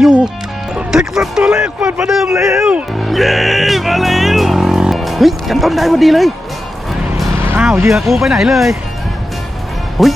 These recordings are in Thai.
อยู่เท็กซัสตัวแรกเปิดประเดิมแล้วเย้ มาแล้วเฮ้ยจำต้นได้พอดีเลย อ้าวเหยื่อกูไปไหนเลยเฮ้ย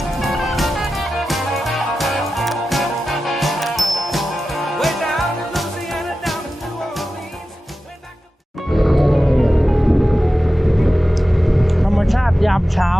ธรรมชาติยามเช้า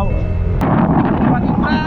สวัสดีครั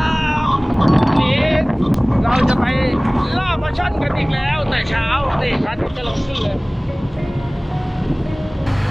บวันนี้ เราจะไปล่าปลาช่อนกันอีกแล้ว แต่เช้านี่พระอาทิตย์จะลงขึ้นเลย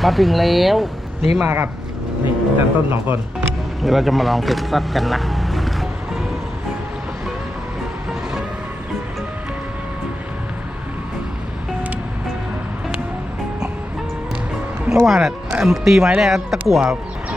มาถึงแล้ว นี่มากับนี่จันต้นสองคนเดี๋ยวเราจะมาลองเก็บซัดกันนะเมื่อวานอะตีไม้แรกตะกั่ว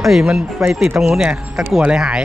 เอ้ยมันไปติดตรงนู้นเนี่ยตะกั่วเลยหาย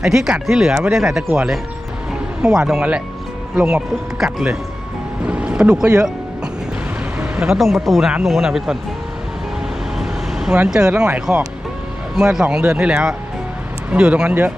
ไอ้ที่กัดที่เหลือไม่ได้ใส่ตะกั่วเลย เมื่อวานตรงนั้นแหละ ลงมาปุ๊บกัดเลยปลาดุกก็เยอะ แล้วก็ต้องประตูน้ำตรงนู้นนะพี่ต้นวันนั้นเจอตั้งหลายคอกเมื่อสองเดือนที่แล้วอะอยู่ตรงนั้นเยอะ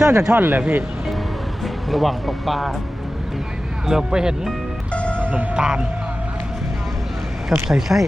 น่าจะช่อนเลยพี่ ระหว่างตกปลาเหลือไปเห็นขนมตาลกับใส่ไส้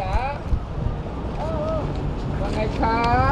จ๋าว่าไงครับ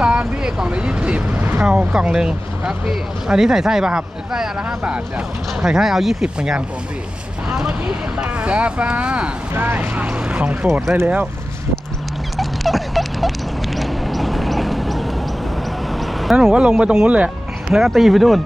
ตาลพี่กล่องละยี่สิบเอากล่องหนึ่งครับพี่อันนี้ใส่ไส้ป่ะครับไส้อันละห้าบาทจ้ะใส่ไส้เอา 20 เหมือนคกัรัน บผมพี่เอามายี่สิบบาทจ้าป้าได้ของโปรดได้แล้ว แล้วหนูก็ลงไปตรงนู้นเลยอะแล้วก็ตีไปนู่น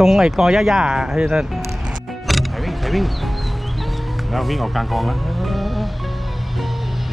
ตรงไอ้กอหญ้าๆไอ้นั่นใส่วิ่งใส่วิ่ง แล้ววิ่งออกกลางคลองแล้ว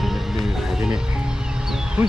ดีดีโอ้ที่นี่อุ้ย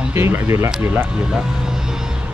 ของจหริยุงดละหยุดละหยุดละหยุดละ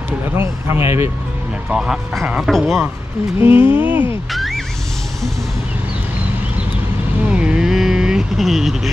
ถูกแล้วต้องทำไงพี่เนี่ยกอฮะหาตัวอืมอืม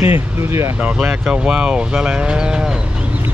นี่ดูดิอะดอกแรกก็ว้าวซะแล้ว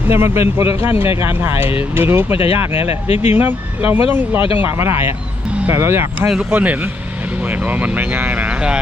เนี่ยมันเป็นโปรดักชันในการถ่าย YouTube มันจะยากไงแหละ จริงๆถ้าเราไม่ต้องรอจังหวะมาถ่ายอะ แต่เราอยากให้ทุกคนเห็น ให้ทุกคนเห็นว่ามันไม่ง่ายนะ ใช่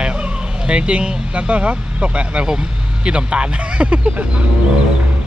แต่จริงๆนันต้นครับตกแหละแต่ผมกินขนมตาล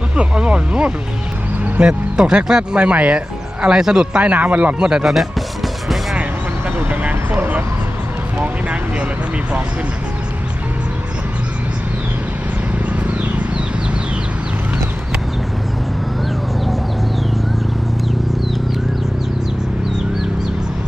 รู้สึกอร่อยมาก เนี่ยตกแท็กซี่ใหม่ๆอะอะไรสะดุดใต้น้ำมันหลอดหมดแต่ตอนเนี้ยไม่ง่ายมันกระดุดยังไงโคตรแล้วมองที่น้ำอย่างเดียวเลยถ้ามีฟองขึ้นน่ะ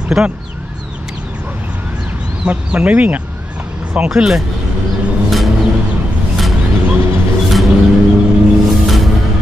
พี่ต้นมันมันไม่วิ่งอะ ฟองขึ้นเลย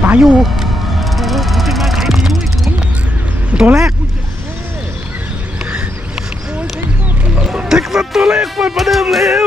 ปลาอยู่ ตัวแรก เท็กซัสตัวแรกเปิดประเดิมแล้ว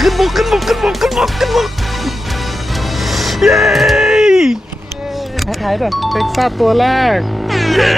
ขึ้นบกขึ้นบกขึ้นบกขึ้นบกขึ้นบกเย้ถ่ายๆหน่อยเท็กซัสตัวแรก เย้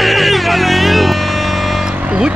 มาแล้วโอ้ย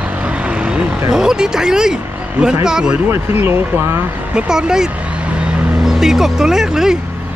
แต่โอ้ดีใจเลย เหดูมือนไซตอนส์สวยด้วยครึ่งโลกว่า เหมือนตอนได้ตีกบตัวแรกเลย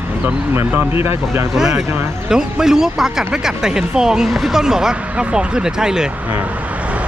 เหมือนตอนเหมือนตอนที่ได้กบยางตัวแรกใช่ไหมแล้วไม่รู้ว่าปลากัดไม่กัดแต่เห็นฟองพี่ต้นบอกว่าถ้าฟองขึ้นน่ะใช่เลยอ่า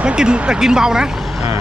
มันกินแต่กินเบานะอ่า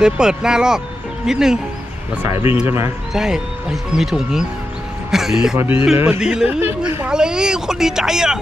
เลยเปิดหน้าลอกนิดนึงเราสายวิ่งใช่ไหมใช่เอ้ยมีถุงดีพอดีเลยพอดีเลยมาเลยคนดีใจอะ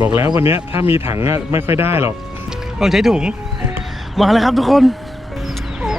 บอกแล้ววันเนี้ยถ้ามีถังอะไม่ค่อยได้หรอก ต้องใช้ถุง มาเลยครับทุกคน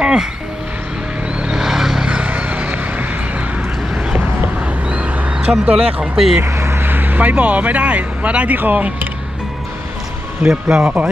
อะช่อนตัวแรกของปี ไปบ่อไม่ได้ มาได้ที่คลอง เรียบร้อย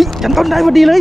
ฮ้ยจันต้นได้พอดีเลย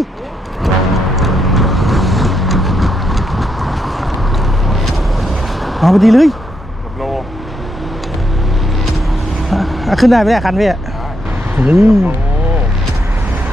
มาพอดีเลยกับโลอะขึ้นได้ไหมเนี่ยคันพี่อะโอ้โห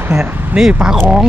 เนี่ยนี่ปลาคลอง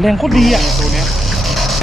แรงโคตรดีอะตัวเนี้ย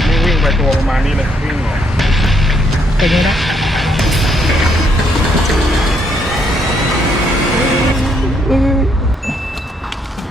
ไม่วิ่งไปตัวประมาณนี้เลยวิ่งออกเป็นไงนะ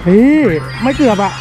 เฮ้ยไม่เกือบอะ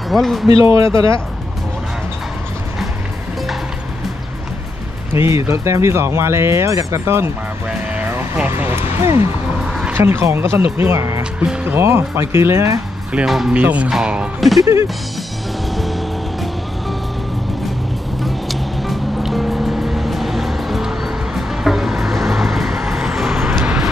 ผมว่ามีโลเลยตัวเนี้ยโอ้ได้นี่ตัวแต้มที่สองมาแล้วจากตันต้นมาแววเฮ้ยชั้นคลองก็สนุกนี่หว่าอุ๊ยอ๋อปล่อยคืนเลยนะเรียกว่ามิส่สงคอ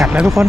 กัดแล้วทุกคน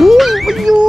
อู้ไม่อยู่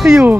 ไม่อยู่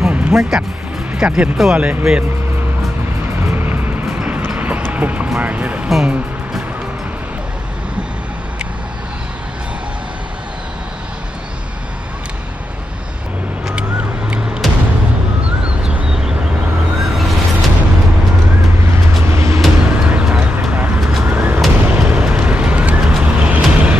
อืมไม่กัดกัดเห็นตัวเลยเวนบุกมาอย่างนี้เลย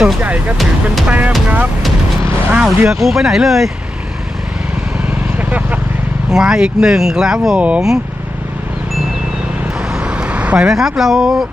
อืมตัวใหญ่ก็ถือเป็นแต้มครับ อ้าวเหยื่อกูไปไหนเลย มาอีกหนึ่งครับผมไหวไหมครับ เรา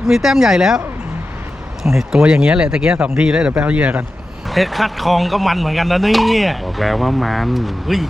มีแต้มใหญ่แล้วนี่ตัวอย่างเงี้ยแหละตะเกียสองทีแล้วเดี๋ยวไปเอาเหยื่อกันเพชรคัดคองก็มันเหมือนกันนะเนี่ยบอกแล้วว่ามันอุ้ย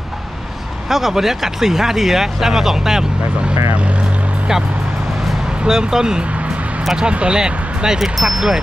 เท่ากับวันนี้กัดสี่ห้าทีแล้วได้มาสองแต้มได้สองแต้มกับเริ่มต้นปลาช่อนตัวแรกได้เท็กซัสด้วย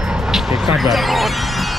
เท็กซัสแบบ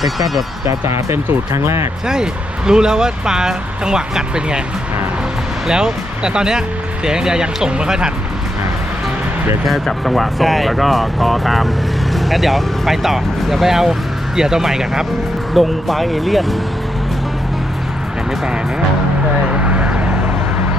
เท็กซัสแบบจ๋าๆเต็มสูตรครั้งแรกใช่รู้แล้วว่าปลาจังหวะกัดเป็นไง อ่าแล้วแต่ตอนเนี้ยเสียอย่างเดียวยังส่งไม่ค่อยทัน อ่าเดี๋ยวแค่จับจังหวะส่งใช่ แล้วก็กอตาม งั้นเดี๋ยวไปต่อ เดี๋ยวไปเอาเหยื่อตัวใหม่กันครับ ดงปลาเอเลี่ยนยังไม่ตายนะใช่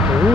โอ้โห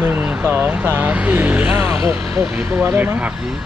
หนึ่งสองสามสี่ห้าหกหกตัวได้มั้งในผักนี้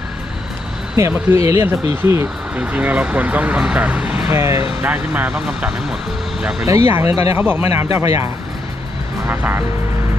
เนี่ยมันคือเอเลี่ยนสปีชีส์จริงๆเราควรต้องกำจัด ใช่ได้ขึ้นมาต้องกำจัดให้หมด อย่าไปและอีกอย่างหนึ่งตอนนี้เขาบอกแม่น้ำเจ้าพระยามหาศาล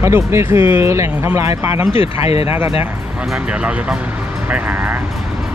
ปลาดุกนี่คือแหล่งทำลายปลาน้ำจืดไทยเลยนะตอนเนี้ย เพราะฉะนั้นเดี๋ยวเราจะต้องไปหา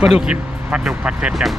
ปลาดุกคลิปปลาดุกผัดเผ็ดกัน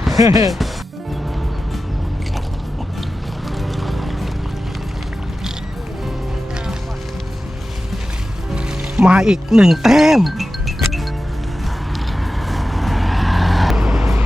มาอีกหนึ่งแต้ม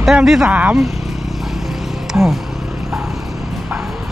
แต้มที่สาม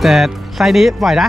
แต่ไซส์นี้ปล่อยนะ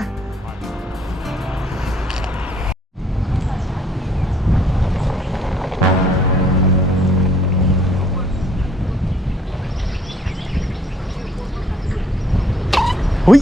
อุ้ย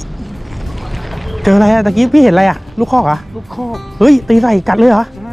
เจออะไรอะตะกี้พี่เห็นอะไรอะลูกคอกเหรอะลูกคอกเฮ้ย ตีใส่กัดเลยเหรอ ใช่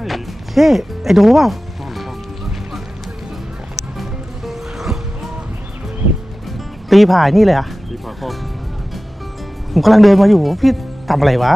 เฮ้ไอโดเปล่าช่อนช่อนตีผ่านนี่เลยเหรอะที่พอคอก ผมกำลังเดินมาอยู่พี่ทำอะไรวะ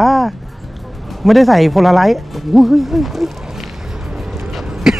ไม่ได้ใส่โพลาไรต์อุ้ยเฮ้ยเฮ้ยเฮ้ย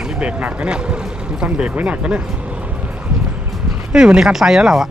นี่เบรกหนักกันเนี่ยนี่ตั้นเบรกไว้หนักกันเนี่ย เฮ้ยวันนี้คัดไซส์แล้วเราอะ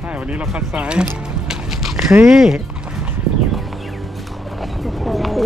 ใช่ วันนี้เราคัดซ้ายเฮ้ย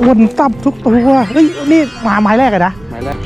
วนตับทุกตัวเฮ้ยนี่มาไม้แรกเลยนะหมายแรก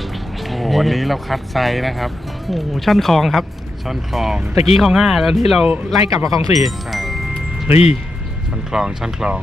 โอ้โหวันนี้เราคัดไซส์นะครับ โอ้โหช่อนคลองครับช่อนคลอง ตะกี้คลองห้าแล้วที่เราไล่กลับมาคลองสี่ใช่ เฮ้ยช่ อนคลองช่อนคลอง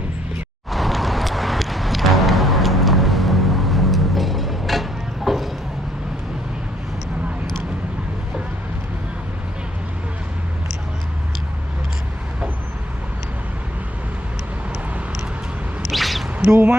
ดูไหม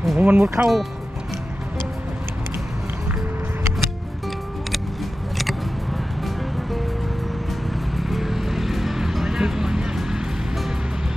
โอ้โหมันมุดเข้า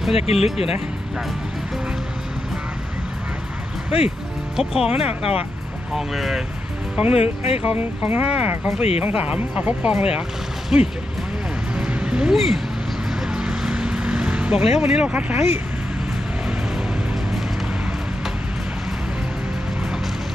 มันจะกินลึกอยู่นะ ใช่เฮ้ยครบคลองแล้วเนี่ยเราอะคลองเลยคลองหนึ่งไอ้ยคลองคลองห้าคลองสี่คลองสามเอาครบคลองเลยเหรออุ้ยอุ้ยบอกแล้ววันนี้เราคัดไซส์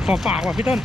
ขอบปากว่ะพี่ต้น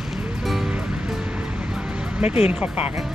ไม่กลืนขอบปากอะ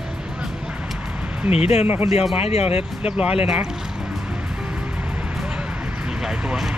หนีเดินมาคนเดียวไม้เดียวเรียบร้อยเลยนะมีหลายตัวเนี่ย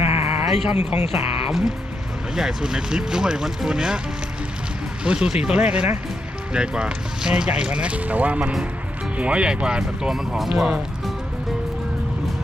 หายช่อนคลองสามแล้วใหญ่สุดในทริปด้วยวันตัวเนี้ยโอ้ยสูสีตัวแรกเลยนะใหญ่กว่า แม่ใหญ่กว่านะแต่ว่ามันหัวใหญ่กว่าแต่ตัวมันผอมกว่า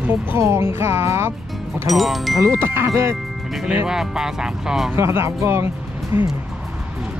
ครบคองครับทะลุทะลุตาเลย วันนี้ก็เรียกว่าปลาสามคลองปลาสามกองอืม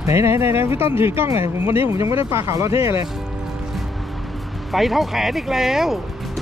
ไหนไหนไหนไหนพี่ต้นถือกล้องหน่อยผมวันนี้ผมยังไม่ได้ปลาขาวเราเท่เลยไปเท่าแขนอีกแล้ว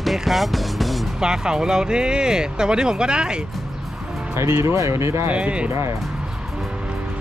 นี่ครับปลาเขาเราเท่แต่วันนี้ผมก็ได้ใช้ดีด้วยวันนี้ได้เฮ้ยที่กูได้อะ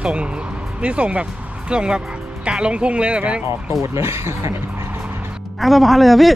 ส่งนี่ส่งแบบส่งแบบกะลงพุงเลยแต่ไม่ออกตูดเลยอาสะพานเลยเหรอพี่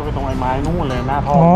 ทีก็ไปตรงไอ้ไม้นู่นเลยหน้าท่ออ๋อ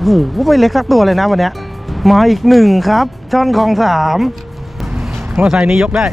โอ้โหไปเล็กสักตัวเลยนะวันเนี้ย มาอีกหนึ่งครับ ช่อนคลองสามมอเตอร์ไซค์นี้ยกได้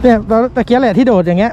เนี่ยตอนตะเกียบแหละที่โดดอย่างเงี้ย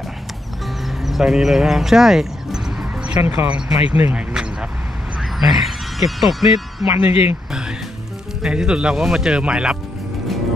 ใส่นี้เลยนะใช่ ช่อนคลองมาอีกหนึ่งอีกหนึ่งครับ แหมเก็บตกนี่มันจริงๆ ในที่สุดเราก็มาเจอหมายลับ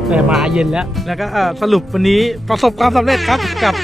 แต่มาเย็นแล้ว แล้วก็เอ่อสรุปวันนี้ประสบความสำเร็จครับกับ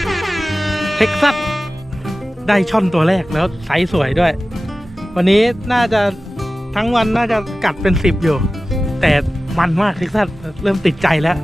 เท็กซัสได้ช่อนตัวแรกแล้วไซส์สวยด้วย วันนี้น่าจะทั้งวันน่าจะกัดเป็นสิบอยู่ แต่มันมากเท็กซัสเริ่มติดใจแล้ว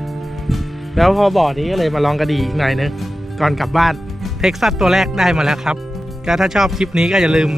แล้วพอบ่อนี้ก็เลยมาลองกระดีอีกหน่อยนึงก่อนกลับบ้านเท็กซัสตัวแรกได้มาแล้วครับ ก็ถ้าชอบคลิปนี้ก็อย่าลืม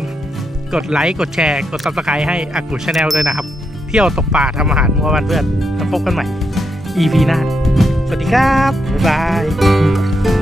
กดไลค์ กดแชร์ กด subscribe ให้อากูชาแนลด้วยนะครับ เที่ยวตกป่าทำอาหารมัวบ้านเพื่อนแล้วพบกันใหม่ EP หน้า สวัสดีครับ บ๊ายบาย